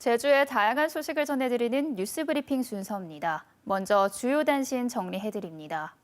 제주의 다양한 소식을 전해드리는 뉴스 브리핑 순서입니다. 먼저 주요 단신 정리해드립니다.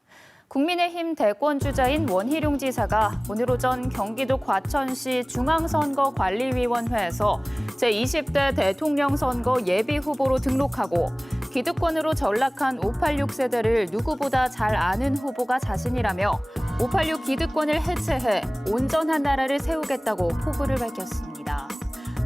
국민의힘 대권 주자인 원희룡 지사가 오늘 오전 경기도 과천시 중앙선거관리위원회에서 제20대 대통령 선거 예비 후보로 등록하고 기득권으로 전락한 586 세대를 누구보다 잘 아는 후보가 자신이라며 586 기득권을 해체해 온전한 나라를 세우겠다고 포부를 밝혔습니다.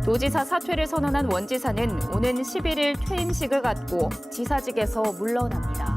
도지사 사퇴를 선언한 원 지사는 오는 11일 퇴임식을 갖고 지사직에서 물러납니다.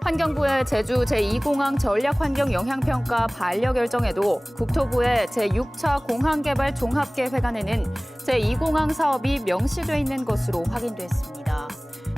환경부의 제주 제2공항 전략환경영향평가 반려 결정에도 국토부의 제6차 공항개발 종합계획안에는 제2공항 사업이 명시돼 있는 것으로 확인됐습니다.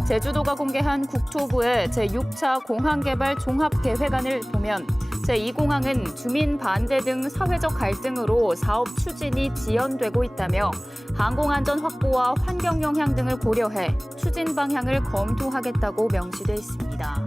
제주도가 공개한 국토부의 제6차 공항개발 종합계획안을 보면 제2공항은 주민 반대 등 사회적 갈등으로 사업 추진이 지연되고 있다며 항공안전 확보와 환경 영향 등을 고려해 추진 방향을 검토하겠다고 명시돼 있습니다.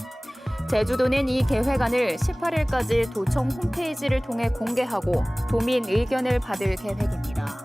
제주도는 이 계획안을 18일까지 도청 홈페이지를 통해 공개하고 도민 의견을 받을 계획입니다.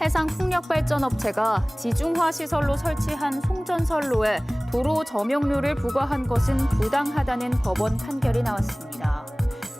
해상 풍력발전업체가 지중화 시설로 설치한 송전선로에 도로 점용료를 부과한 것은 부당하다는 법원 판결이 나왔습니다.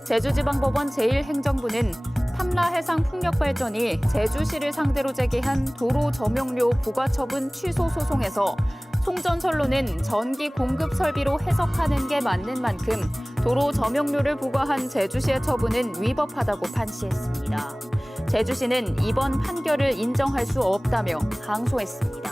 제주지방법원 제1행정부는 탐라 해상 풍력발전이 제주시를 상대로 제기한 도로 점용료 부과 처분 취소 소송에서 송전선로는 전기 공급 설비로 해석하는 게 맞는 만큼 도로 점용료를 부과한 제주시의 처분은 위법하다고 판시했습니다. 제주시는 이번 판결을 인정할 수 없다며 항소했습니다.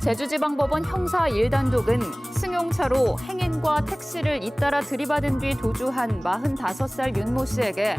제주지방법원 형사 1단독은 승용차로 행인과 택시를 잇따라 들이받은 뒤 도주한 45살 윤모 씨에게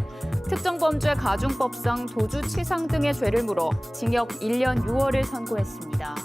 특정 범죄 가중법상 도주치상 등의 죄를 물어 징역 1년 6월을 선고했습니다.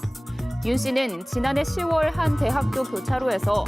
윤 씨는 지난해 10월 한 대학교 교차로에서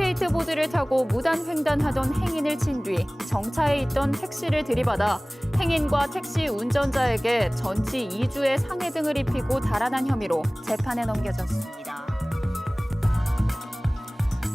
스케이트보드를 타고 무단 횡단하던 행인을 친 뒤 정차해 있던 택시를 들이받아 행인과 택시 운전자에게 전치 2주의 상해 등을 입히고 달아난 혐의로 재판에 넘겨졌습니다.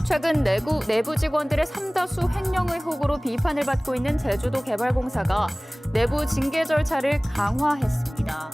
최근 내부, 내부 직원들의 삼다수 횡령 의혹으로 비판을 받고 있는 제주도 개발공사가 내부 징계 절차를 강화했습니다.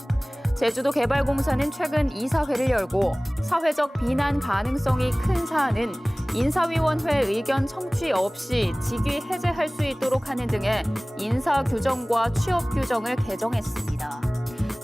제주도 개발공사는 최근 이사회를 열고 사회적 비난 가능성이 큰 사안은 인사위원회 의견 청취 없이 직위 해제할 수 있도록 하는 등의 인사 규정과 취업 규정을 개정했습니다.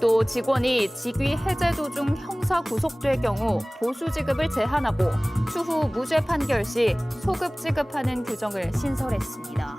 또 직원이 직위 해제 도중 형사 구속될 경우 보수 지급을 제한하고 추후 무죄 판결 시 소급 지급하는 규정을 신설했습니다.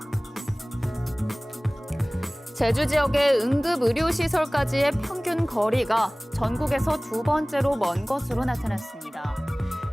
제주 지역의 응급 의료 시설까지의 평균 거리가 전국에서 두 번째로 먼 것으로 나타났습니다.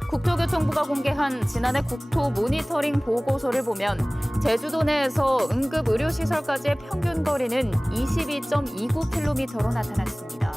국토교통부가 공개한 지난해 국토 모니터링 보고서를 보면 제주도 내에서 응급 의료 시설까지의 평균 거리는 22.29km로 나타났습니다.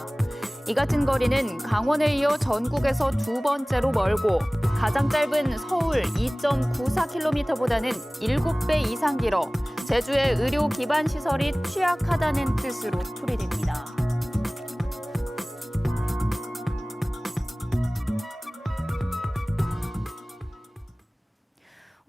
이 같은 거리는 강원에 이어 전국에서 두 번째로 멀고 가장 짧은 서울 2.94km보다는 7배 이상 길어 제주의 의료 기반 시설이 취약하다는 뜻으로 풀이됩니다.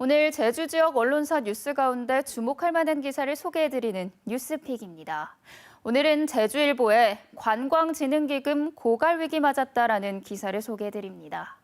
오늘 제주 지역 언론사 뉴스 가운데 주목할 만한 기사를 소개해드리는 뉴스픽입니다. 오늘은 제주일보에 관광진흥기금 고갈 위기 맞았다라는 기사를 소개해드립니다.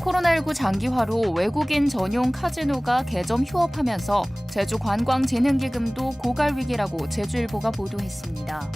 코로나19 장기화로 외국인 전용 카지노가 개점 휴업하면서 제주 관광진흥기금도 고갈 위기라고 제주일보가 보도했습니다.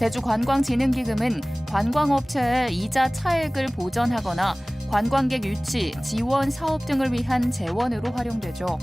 제주관광진흥기금은 관광업체의 이자 차액을 보전하거나 관광객 유치, 지원 사업 등을 위한 재원으로 활용되죠.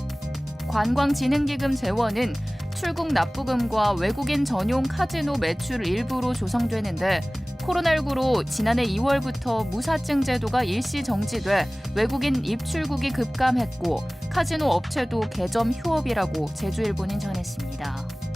관광진흥기금 재원은 출국 납부금과 외국인 전용 카지노 매출 일부로 조성되는데 코로나19로 지난해 2월부터 무사증 제도가 일시 정지돼 외국인 입출국이 급감했고 카지노 업체도 개점 휴업이라고 제주일보는 전했습니다.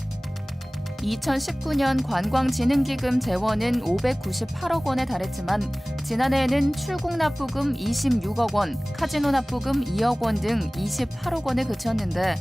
2019년 관광진흥기금 재원은 598억 원에 달했지만 지난해에는 출국 납부금 26억 원, 카지노 납부금 2억 원 등 28억 원에 그쳤는데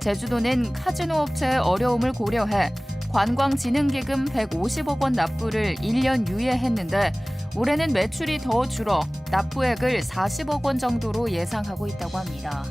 제주도는 카지노 업체의 어려움을 고려해 관광진흥기금 150억 원 납부를 1년 유예했는데 올해는 매출이 더 줄어 납부액을 40억 원 정도로 예상하고 있다고 합니다.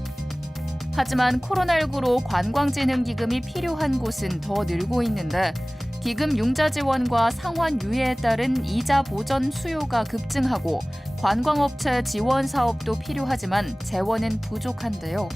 하지만 코로나19로 관광진흥기금이 필요한 곳은 더 늘고 있는데 기금 융자 지원과 상환 유예에 따른 이자 보전 수요가 급증하고 관광업체 지원 사업도 필요하지만 재원은 부족한데요.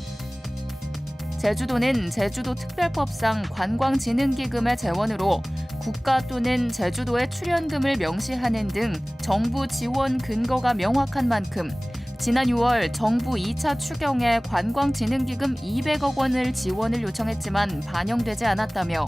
제주도는 제주도 특별법상 관광진흥기금의 재원으로 국가 또는 제주도의 출연금을 명시하는 등 정부 지원 근거가 명확한 만큼 지난 6월 정부 2차 추경에 관광진흥기금 200억 원을 지원을 요청했지만 반영되지 않았다며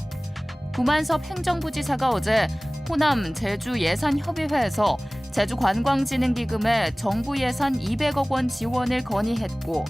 구만섭 행정부지사가 어제 호남 제주 예산협의회에서 제주 관광진흥기금에 정부 예산 200억 원 지원을 건의했고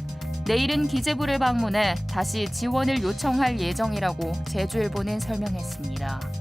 내일은 기재부를 방문해 다시 지원을 요청할 예정이라고 제주일보는 설명했습니다.